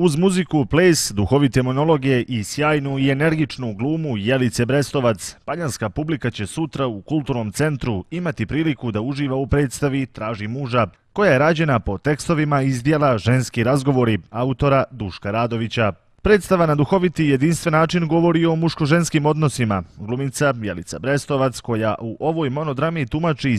Uz muziku, ples, duhovite monologe i sjajnu i energičnu glumu Jelice Brestovac, paljanska publika će sutra u Kulturnom centru imati priliku da uživa u predstavi Traži muža, koja je rađena po tekstovima iz dijela Ženski razgovori autora Duška Radovića. Predstava na duhoviti jedinstven način govori o muško-ženskim odnosima. Glumica Jelica Brestovac, koja u ovoj monodrami tumači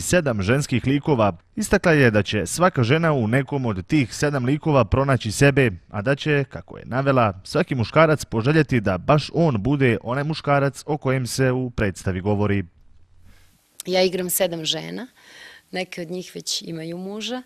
sedam ženskih likova, istakla je da će svaka žena u nekom od tih sedam likova pronaći sebe, a da će, kako je navela, svaki muškarac poželjeti da baš on bude onaj muškarac o kojem se u predstavi govori. Ja igram sedam žena, neke od njih već imaju muža,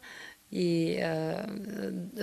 i e,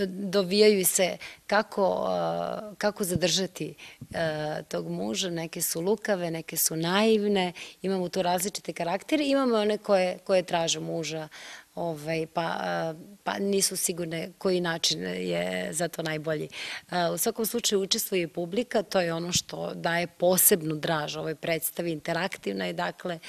dovijaju se kako, e, kako zadržati e, tog muža. Neke su lukave, neke su naivne, imamo tu različite karaktere, imamo one koje, koje traže muža, ovaj, pa, e, pa nisu sigurne koji način je za to najbolji. E, u svakom slučaju učestvuje publika, to je ono što daje posebnu draž ovoj predstavi, interaktivna je, dakle,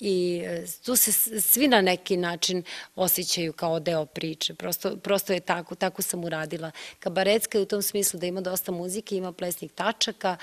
i e, tu se svi na neki način osjećaju kao deo priče. Prosto je tako, tako sam uradila. Kabaretska je u tom smislu da ima dosta muzike, ima plesnih tačaka,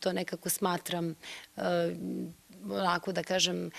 to nekako smatram, e, onako da kažem,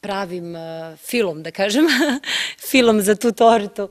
pravim e, filom, da kažem, filom za tu tortu.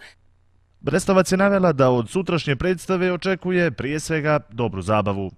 Brestovac je navela da od sutrašnje predstave očekuje prije svega dobru zabavu.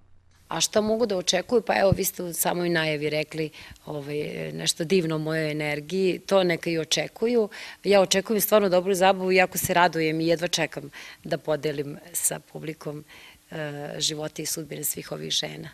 A šta mogu da očekuju? Pa evo, vi ste u samoj najavi rekli ovaj, nešto divno o mojoj energiji. To neka i očekuju. Ja očekujem stvarno dobru zabavu, jako se radujem i jedva čekam da podelim sa publikom eh, živote i sudbine svih ovih žena.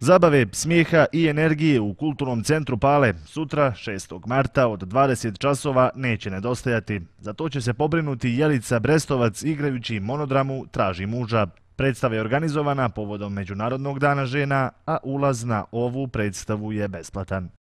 Zabave, smijeha i energije u Kulturnom centru Pale sutra, 6. marta od 20 časova, neće nedostajati. Za to će se pobrinuti Jelica Brestovac igrajući monodramu Traži muža. Predstava je organizovana povodom Međunarodnog dana žena, a ulaz na ovu predstavu je besplatan.